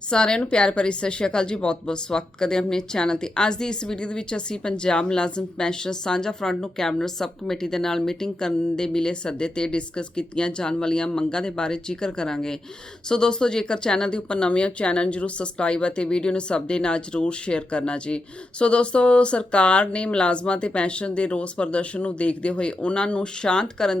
ਸਾਰਿਆਂ ਨੂੰ ਪਿਆਰ ਭਰੀ ਸਤਿ ਸ਼੍ਰੀ ਅਕਾਲ ਜੀ ਬਹੁਤ-ਬਹੁਤ ਸਵਾਗਤ ਕਰਦੇ ਹਾਂ ਆਪਣੇ ਚੈਨਲ ਤੇ। ਅੱਜ ਦੀ ਇਸ ਵੀਡੀਓ ਦੇ ਵਿੱਚ ਅਸੀਂ ਪੰਜਾਬ ਮੁਲਾਜ਼ਮ ਪੈਨਸ਼ਨ ਸਾਂਝਾ ਫਰੰਟ ਨੂੰ ਕੈਬਨਿਟ ਸਬ ਕਮੇਟੀ ਦੇ ਨਾਲ ਮੀਟਿੰਗ ਕਰਨ ਦੇ ਮਿਲੇ ਸੱਦੇ ਤੇ ਡਿਸਕਸ ਕੀਤੀਆਂ ਜਾਣ ਵਾਲੀਆਂ ਮੰਗਾਂ ਦੇ ਬਾਰੇ ਜ਼ਿਕਰ ਕਰਾਂਗੇ। ਸੋ ਦੋਸਤੋ, ਜੇਕਰ ਚੈਨਲ ਦੇ ਉੱਪਰ ਨਵੇਂ ਹੋ, ਚੈਨਲ ਨੂੰ ਜਰੂਰ ਸਬਸਕ੍ਰਾਈਬ ਅਤੇ ਵੀਡੀਓ ਨੂੰ ਸਭ ਦੇ ਨਾਲ ਜਰੂਰ ਸ਼ੇਅਰ ਕਰਨਾ ਜੀ। ਸੋ ਦੋਸਤੋ, ਸਰਕਾਰ ਨੇ ਮੁਲਾਜ਼ਮਾਂ ਤੇ ਪੈਨਸ਼ਨ ਦੇ ਰੋਸ ਪ੍ਰਦਰਸ਼ਨ ਨੂੰ ਦੇਖਦੇ ਹੋਏ ਉਹਨਾਂ ਨੂੰ ਸ਼ਾਂਤ ਕਰਨ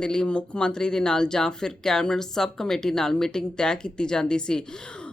ਦੇ ਲਈ ਮੁੱਖ ਮੰਤਰੀ ਦੇ ਨਾਲ ਜਾਂ ਫਿਰ ਕੈਬਨਿਟ ਸਬ ਕਮੇਟੀ ਨਾਲ ਮੀਟਿੰਗ ਤੈਅ ਕੀਤੀ ਜਾਂਦੀ ਸੀ।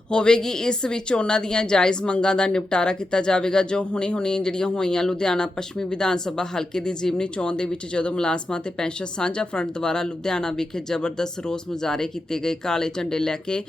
ਹੋਵੇਗੀ, ਇਸ ਵਿੱਚ ਉਹਨਾਂ ਦੀਆਂ ਜਾਇਜ਼ ਮੰਗਾਂ ਦਾ ਨਿਪਟਾਰਾ ਕੀਤਾ ਜਾਵੇਗਾ, ਜੋ ਹੁਣੇ-ਹੁਣੇ ਜਿਹੜੀਆਂ ਹੋਈਆਂ ਲੁਧਿਆਣਾ ਪੱਛਮੀ ਵਿਧਾਨ ਸਭਾ ਹਲਕੇ ਦੀ ਜੀਵਨੀ ਚੋਣ ਦੇ ਵਿੱਚ ਜਦੋਂ ਮੁਲਾਜ਼ਮਾਂ ਤੇ ਪੈਨਸ਼ਨ ਸਾਂਝਾ ਫਰੰਟ ਦੁਆਰਾ ਲੁਧਿਆਣਾ ਵਿਖੇ ਜ਼ਬਰਦਸਤ ਰੋਸ ਮੁਜ਼ਾਹਰੇ ਕੀਤੇ ਗਏ, ਕਾਲੇ ਝੰਡੇ ਲੈ ਕੇ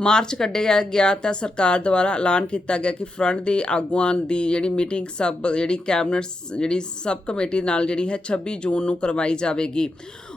ਮਾਰਚ ਕੱਢਿਆ ਗਿਆ ਤਾਂ ਸਰਕਾਰ ਦੁਆਰਾ ਐਲਾਨ ਕੀਤਾ ਗਿਆ ਕਿ ਫਰੰਟ ਦੇ ਆਗੂਆਂ ਦੀ ਜਿਹੜੀ ਮੀਟਿੰਗ ਸਭ, ਜਿਹੜੀ ਕੈਬਨਿਟ ਜਿਹੜੀ ਸਬ ਕਮੇਟੀ ਨਾਲ ਜਿਹੜੀ ਹੈ 26 ਜੂਨ ਨੂੰ ਕਰਵਾਈ ਜਾਵੇਗੀ।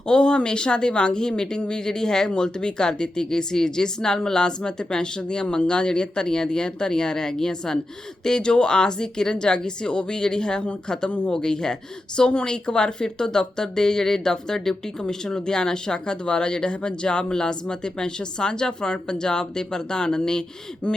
ਉਹ ਹਮੇਸ਼ਾ ਦੇ ਵਾਂਗ ਹੀ ਮੀਟਿੰਗ ਵੀ ਜਿਹੜੀ ਹੈ ਮੁਲਤਵੀ ਕਰ ਦਿੱਤੀ ਗਈ ਸੀ ਜਿਸ ਨਾਲ ਮੁਲਾਜ਼ਮ ਅਤੇ ਪੈਨਸ਼ਨ ਦੀਆਂ ਮੰਗਾਂ ਜਿਹੜੀਆਂ ਧਰੀਆਂ ਦੀਆਂ ਧਰੀਆਂ ਰਹਿ ਗਈਆਂ ਸਨ ਤੇ ਜੋ ਆਸ ਦੀ ਕਿਰਨ ਜਾਗੀ ਸੀ ਉਹ ਵੀ ਜਿਹੜੀ ਹੈ ਹੁਣ ਖਤਮ ਹੋ ਗਈ ਹੈ। ਸੋ ਹੁਣ ਇੱਕ ਵਾਰ ਫਿਰ ਤੋਂ ਦਫ਼ਤਰ ਦੇ ਜਿਹੜੇ ਦਫ਼ਤਰ ਡਿਪਟੀ ਕਮਿਸ਼ਨਰ ਲੁਧਿਆਣਾ ਸ਼ਾਖਾ ਦੁਆਰਾ ਜਿਹੜਾ ਹੈ ਪੰਜਾਬ ਮੁਲਾਜ਼ਮ ਅਤੇ ਪੈਨਸ਼ਨ ਸਾਂਝਾ ਫਰੰਟ ਪੰਜਾਬ ਦੇ ਪ੍ਰਧਾਨ ਨੇ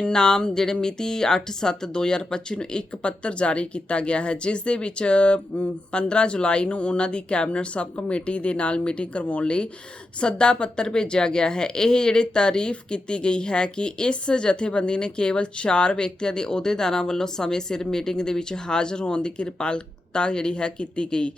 ਨਾਮ ਜਿਹੜੇ ਮਿਤੀ 8/7/2025 ਨੂੰ ਇੱਕ ਪੱਤਰ ਜਾਰੀ ਕੀਤਾ ਗਿਆ ਹੈ ਜਿਸ ਦੇ ਵਿੱਚ ਅਮ, 15 ਜੁਲਾਈ ਨੂੰ ਉਹਨਾਂ ਦੀ ਕੈਬਨਿਟ ਸਬ ਕਮੇਟੀ ਦੇ ਨਾਲ ਮੀਟਿੰਗ ਕਰਵਾਉਣ ਲਈ ਸੱਦਾ ਪੱਤਰ ਭੇਜਿਆ ਗਿਆ ਹੈ। ਇਹ ਜਿਹੜੇ ਤਾਰੀਫ ਕੀਤੀ ਗਈ ਹੈ ਕਿ ਇਸ ਜਥੇਬੰਦੀ ਨੇ ਕੇਵਲ 4 ਵਿਅਕਤੀਆਂ ਦੇ ਅਹੁਦੇਦਾਰਾਂ ਵੱਲੋਂ ਸਮੇਂ ਸਿਰ ਮੀਟਿੰਗ ਦੇ ਵਿੱਚ ਹਾਜ਼ਰ ਹੋਣ ਦੀ ਕਿਰਪਾਲ ਕਿਰਪਾਲਤਾ ਜਿਹੜੀ ਹੈ ਕੀਤੀ ਗਈ,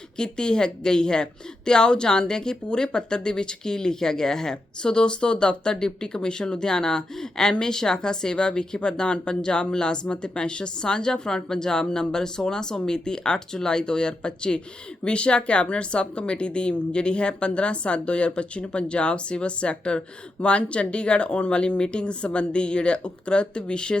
ਕੀਤੀ ਹੈ, ਗਈ ਹੈ। ਤੇ ਆਓ ਜਾਣਦੇ ਹਾਂ ਕਿ ਪੂਰੇ ਪੱਤਰ ਦੇ ਵਿੱਚ ਕੀ ਲਿਖਿਆ ਗਿਆ ਹੈ। ਸੋ ਦੋਸਤੋ, ਦਫ਼ਤਰ ਡਿਪਟੀ ਕਮਿਸ਼ਨ ਲੁਧਿਆਣਾ ਐਮਏ ਸ਼ਾਖਾ ਸੇਵਾ ਵਿਖੇ ਪ੍ਰਧਾਨ ਪੰਜਾਬ ਮੁਲਾਜ਼ਮਤ ਤੇ ਪੈਨਸ਼ਨ ਸਾਂਝਾ ਫਰੰਟ ਪੰਜਾਬ ਨੰਬਰ 1600 ਮਿਤੀ 8 ਜੁਲਾਈ 2025 ਵਿਸ਼ਾ ਕੈਬਨਿਟ ਸਬ ਕਮੇਟੀ ਦੀ ਜਿਹੜੀ ਹੈ 15/7/2025 ਨੂੰ ਪੰਜਾਬ ਸਿਵਲ ਸੈਕਟਰ 1 ਚੰਡੀਗੜ੍ਹ ਆਉਣ ਵਾਲੀ ਮੀਟਿੰਗ ਸੰਬੰਧੀ ਜਿਹੜਾ ਉਪਕ੍ਰਿਤ ਵਿਸ਼ੇ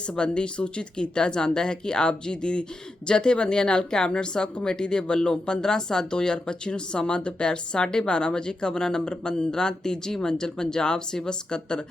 ਸੰਬੰਧੀ ਸੂਚਿਤ ਕੀਤਾ ਜਾਂਦਾ ਹੈ ਕਿ ਆਪ ਜੀ ਦੀ ਜਥੇਬੰਦੀਆਂ ਨਾਲ ਕੈਬਨਿਟ ਸਬ ਕਮੇਟੀ ਦੇ ਵੱਲੋਂ 15/7/2025 ਨੂੰ ਸਮਾਂ ਦੁਪਹਿਰ 12:30 ਵਜੇ ਕਮਰਾ ਨੰਬਰ 15 ਤੀਜੀ ਮੰਜ਼ਲ ਪੰਜਾਬ ਸਿਵਲ ਸਕੱਤਰ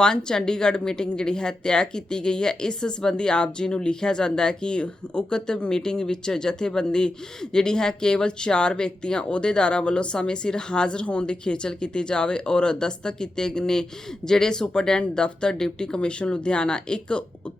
1 ਚੰਡੀਗੜ੍ਹ ਮੀਟਿੰਗ ਜਿਹੜੀ ਹੈ ਤੈਅ ਕੀਤੀ ਗਈ ਹੈ। ਇਸ ਸੰਬੰਧੀ ਆਪ ਜੀ ਨੂੰ ਲਿਖਿਆ ਜਾਂਦਾ ਹੈ ਕਿ ਉਕਤ ਮੀਟਿੰਗ ਵਿੱਚ ਜਥੇਬੰਦੀ ਜਿਹੜੀ ਹੈ ਕੇਵਲ 4 ਵਿਅਕਤੀਆਂ ਅਹੁਦੇਦਾਰਾਂ ਵੱਲੋਂ ਸਮੇਂ ਸਿਰ ਹਾਜ਼ਰ ਹੋਣ ਦੀ ਖੇਚਲ ਕੀਤੀ ਜਾਵੇ ਔਰ ਦਸਤਕ ਕੀਤੇ ਨੇ ਜਿਹੜੇ ਸੁਪਰਡੈਂਟ ਦਫ਼ਤਰ ਡਿਪਟੀ ਕਮਿਸ਼ਨ ਲੁਧਿਆਣਾ, ਇੱਕ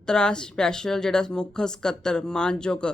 ਉਤਰਾ ਸਪੈਸ਼ਲ ਜਿਹੜਾ ਮੁੱਖ ਸਕੱਤਰ, ਮਾਨਯੋਗ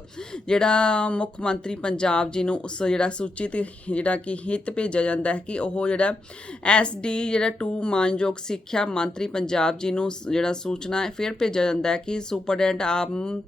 ਜਿਹੜਾ ਮੁੱਖ ਮੰਤਰੀ ਪੰਜਾਬ ਜੀ ਨੂੰ ਉਸ ਜਿਹੜਾ ਸੂਚਿਤ ਜਿਹੜਾ ਕਿ ਹਿੱਤ ਭੇਜਿਆ ਜਾਂਦਾ ਹੈ ਕਿ ਉਹ ਜਿਹੜਾ ਐਸਡੀ ਜਿਹੜਾ 2 ਮਾਨਯੋਗ ਸਿੱਖਿਆ ਮੰਤਰੀ ਪੰਜਾਬ ਜੀ ਨੂੰ ਜਿਹੜਾ ਸੂਚਨਾ ਫਿਰ ਭੇਜਿਆ ਜਾਂਦਾ ਹੈ ਕਿ ਸੁਪਰਡੈਂਟ ਆਮ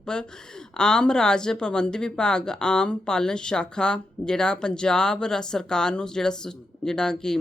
ਆਮ ਰਾਜ ਪ੍ਰਬੰਧ ਵਿਭਾਗ, ਆਮ ਪਾਲਣ ਸ਼ਾਖਾ ਜਿਹੜਾ ਪੰਜਾਬ ਰਾ- ਸਰਕਾਰ ਨੂੰ ਜਿਹੜਾ ਸੁ- ਜਿਹੜਾ ਕਿ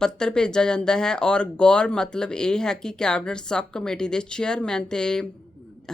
ਪੱਤਰ ਭੇਜਿਆ ਜਾਂਦਾ ਹੈ ਔਰ ਗੌਰ ਮਤਲਬ ਇਹ ਹੈ ਕਿ ਕੈਬਨਿਟ ਸਬ ਕਮੇਟੀ ਦੇ ਚੇਅਰਮੈਨ ਤੇ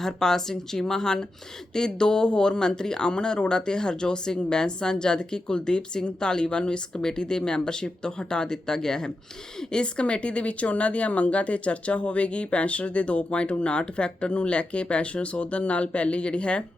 ਹਰਪਾਲ ਸਿੰਘ ਚੀਮਾ ਹਨ ਤੇ ਦੋ ਹੋਰ ਮੰਤਰੀ ਅਮਨ ਅਰੋੜਾ ਤੇ ਹਰਜੋਤ ਸਿੰਘ ਬੈਂਸ ਸਨ, ਜਦਕਿ ਕੁਲਦੀਪ ਸਿੰਘ ਧਾਲੀਵਾਲ ਨੂੰ ਇਸ ਕਮੇਟੀ ਦੇ ਮੈਂਬਰਸ਼ਿਪ ਤੋਂ ਹਟਾ ਦਿੱਤਾ ਗਿਆ ਹੈ। ਇਸ ਕਮੇਟੀ ਦੇ ਵਿੱਚ ਉਹਨਾਂ ਦੀਆਂ ਮੰਗਾਂ ਤੇ ਚਰਚਾ ਹੋਵੇਗੀ। ਪੈਨਸ਼ਨ ਦੇ 2.59 ਫੈਕਟਰ ਨੂੰ ਲੈ ਕੇ ਪੈਨਸ਼ਨ ਸੋਧਨ ਨਾਲ ਪਹਿਲੀ ਜਿਹੜੀ ਹੈ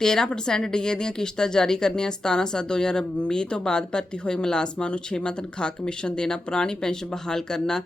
13% ਡੀਏ ਦੀਆਂ ਕਿਸ਼ਤਾਂ ਜਾਰੀ ਕਰਨੀਆਂ 17/7/2020 ਤੋਂ ਬਾਅਦ ਭਰਤੀ ਹੋਏ ਮੁਲਾਜ਼ਮਾਂ ਨੂੰ 6ਵਾਂ ਤਨਖਾਹ ਕਮਿਸ਼ਨ ਦੇਣਾ, ਪੁਰਾਣੀ ਪੈਨਸ਼ਨ ਬਹਾਲ ਕਰਨਾ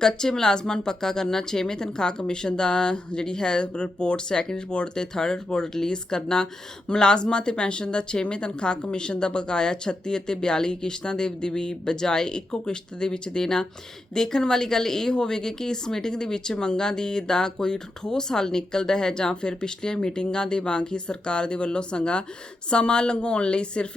ਕੱਚੇ ਮੁਲਾਜ਼ਮਾਂ ਨੂੰ ਪੱਕਾ ਕਰਨਾ 6ਵੇਂ ਤਨਖਾਹ ਕਮਿਸ਼ਨ ਦਾ ਜਿਹੜੀ ਹੈ ਰਿਪੋਰਟ ਸੈਕੰਡ ਰਿਪੋਰਟ ਤੇ ਥਰਡ ਰਿਪੋਰਟ ਰਿਲੀਜ਼ ਕਰਨਾ, ਮੁਲਾਜ਼ਮਾਂ ਤੇ ਪੈਨਸ਼ਨ ਦਾ 6ਵੇਂ ਤਨਖਾਹ ਕਮਿਸ਼ਨ ਦਾ ਬਕਾਇਆ 36 ਅਤੇ 42 ਕਿਸ਼ਤਾਂ ਦੇ ਦੀ ਵੀ ਬਜਾਏ ਇੱਕੋ ਕਿਸ਼ਤ ਦੇ ਵਿੱਚ ਦੇਣਾ। ਦੇਖਣ ਵਾਲੀ ਗੱਲ ਇਹ ਹੋਵੇਗੀ ਕਿ ਇਸ ਮੀਟਿੰਗ ਦੇ ਵਿੱਚ ਮੰਗਾਂ ਦੀ ਦਾ ਕੋਈ ਠੋਸ ਹੱਲ ਨਿਕਲਦਾ ਹੈ ਜਾਂ ਫਿਰ ਪਿਛਲੀਆਂ ਮੀਟਿੰਗਾਂ ਦੇ ਵਾਂਗ ਹੀ ਸਰਕਾਰ ਦੇ ਵੱਲੋਂ ਸੰਗਾ ਸਮਾਂ ਲੰਘਾਉਣ ਲਈ ਸਿਰਫ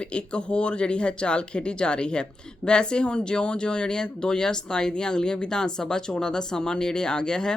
ਇੱਕ ਹੋਰ ਜਿਹੜੀ ਹੈ ਚਾਲ ਖੇਡੀ ਜਾ ਰਹੀ ਹੈ। ਵੈਸੇ ਹੁਣ ਜਿਉਂ-ਜਿਉਂ ਜਿਹੜੀਆਂ 2027 ਦੀਆਂ ਅਗਲੀਆਂ ਵਿਧਾਨ ਸਭਾ ਚੋਣਾਂ ਦਾ ਸਮਾਂ ਨੇੜੇ ਆ ਗਿਆ ਹੈ।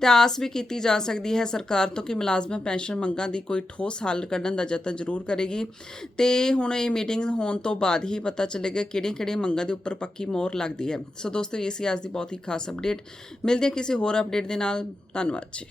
ਤੇ ਆਸ ਵੀ ਕੀਤੀ ਜਾ ਸਕਦੀ ਹੈ ਸਰਕਾਰ ਤੋਂ ਕਿ ਮੁਲਾਜ਼ਮਾਂ ਪੈਨਸ਼ਨ ਮੰਗਾਂ ਦੀ ਕੋਈ ਠੋਸ ਹੱਲ ਕੱਢਣ ਦਾ ਯਤਨ ਜ਼ਰੂਰ ਕਰੇਗੀ। ਤੇ ਹੁਣ ਇਹ ਮੀਟਿੰਗ ਹੋਣ ਤੋਂ ਬਾਅਦ ਹੀ ਪਤਾ ਚੱਲੇਗਾ ਕਿਹੜੀਆਂ-ਕਿਹੜੀਆਂ ਮੰਗਾਂ ਦੇ ਉੱਪਰ ਪੱਕੀ ਮੋਹਰ ਲੱਗਦੀ ਹੈ। ਸੋ ਦੋਸਤੋ, ਇਹ ਸੀ ਅੱਜ ਦੀ ਬਹੁਤ ਹੀ ਖਾਸ ਅਪਡੇਟ ਮਿਲਦੇ ਹਾਂ ਕਿਸੇ ਹੋਰ ਅਪਡੇਟ ਦੇ ਨਾਲ। ਧੰਨਵਾਦ ਜੀ।